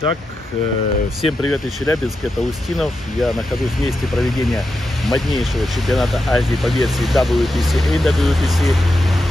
Итак, э, всем привет из Челябинска, это Устинов. Я нахожусь в месте проведения моднейшего чемпионата Азии по версии WPC и WPC.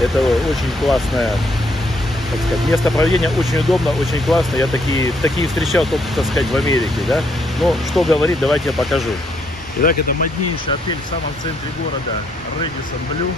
Это очень классное так сказать, место проведения, очень удобно, очень классно. Я такие, такие встречал только, так сказать, в Америке, да. Но что говорить, давайте я покажу. Итак, это моднейший отель в самом центре города Редисон Блю.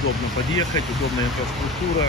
Удобно подъехать, удобная инфраструктура,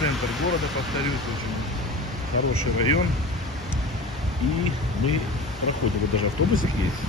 центр города, повторюсь, очень хороший район. И мы проходим, вот даже автобусик есть.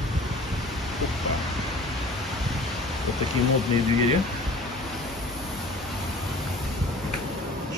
Вот такие модные двери.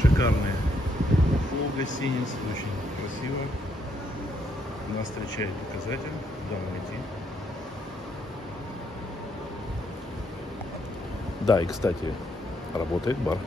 Шикарные. Фло гостиниц, очень красиво. Нас встречает указатель, куда нам идти. Да, и кстати, работает бар.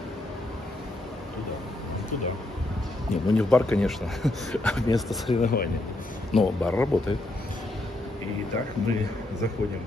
Туда, туда. Не, ну не в бар, конечно, а место соревнования. Но бар работает. Итак, мы заходим.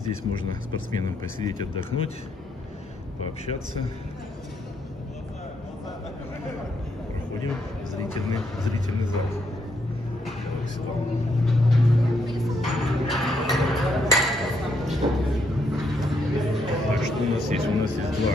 Здесь можно спортсменам посидеть, отдохнуть, пообщаться. Проходим в зрительный, зрительный зал. Что нас есть? У нас есть два.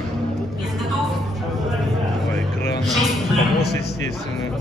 Два экрана, помост, естественно,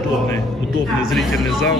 удобный, удобный зрительный зал,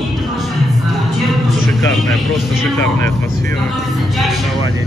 шикарная, просто шикарная атмосфера. Соревнований,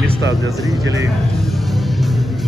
места для зрителей,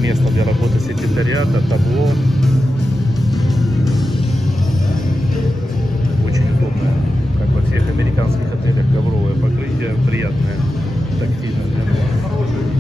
место для работы секретариата, табло. Очень удобно, как во всех американских отелях, ковровое покрытие, приятное, тактильное. для глаз.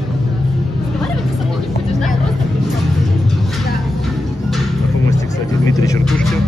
Дмитрий Чертушкин.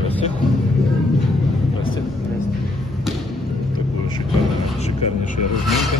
Здравствуйте. Здравствуйте. Такое шикарное, шикарнейшая разминка.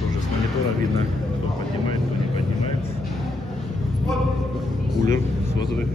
Тоже с монитора видно, кто поднимает, кто не поднимает. Кулер с водой.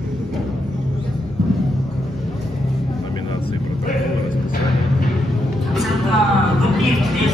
Номинации протокола, расписание.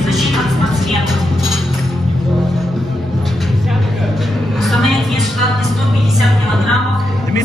защита спортсменов.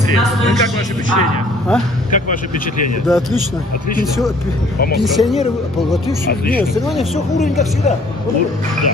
Дмитрий, ну как ваше впечатление? А? Как ваше впечатление? Да, отлично. Отлично? Пенсио- Помог, Пенсионеры, и все. Отлично. Нет, соревнования все уровень, как всегда. Вот Ну, да.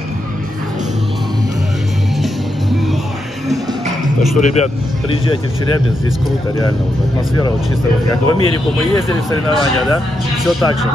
Так что, ребят, приезжайте в Челябинск, здесь круто, реально. Вот атмосфера вот чисто, вот, как в Америку мы ездили в соревнования, да? Все так же.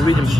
Увидимся.